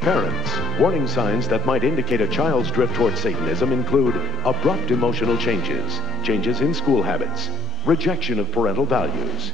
Parents, warning signs that might indicate a child's drift toward Satanism include abrupt emotional changes, changes in school habits, rejection of parental values,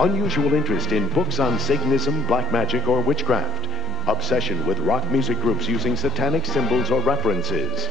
unusual interest in books on Satanism, black magic, or witchcraft, obsession with rock music groups using satanic symbols or references,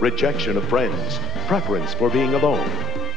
rejection of friends, preference for being alone,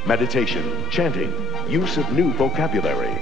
meditation, chanting, use of new vocabulary,